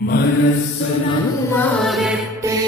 മനസ്സു നന്നാകട്ടെ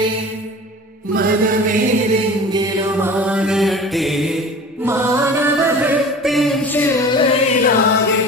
മനമേതെങ്കിലും ആകട്ടെ മാനവഹൃത്തിൻ ചില്ലയിലാകെ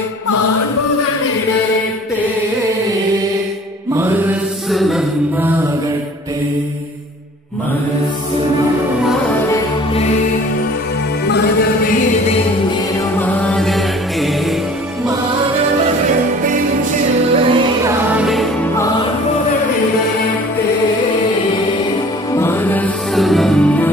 നന്നാകട്ടെ.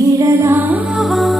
ः